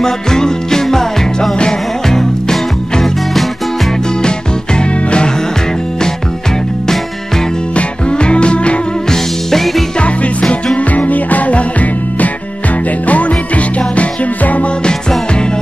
immer gut gemeint. Oh. Baby, da bist du mir allein, denn ohne dich kann ich im Sommer nicht sein.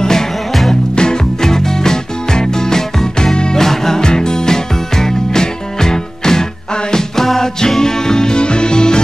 Oh. Ein paar Jeans.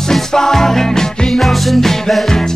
hinaus ins Fahren, hinaus in die Welt.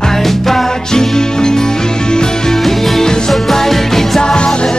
Ein paar Jeans und meine Gitarre,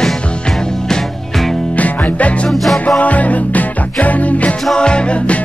ein Bett unter Bäumen, da können wir träumen.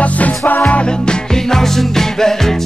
lass uns fahren hinaus in die Welt.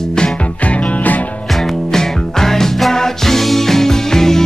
Ein paar Jeans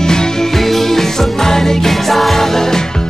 und meine Gitarre.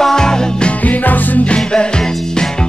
Fahren hinaus in die Welt.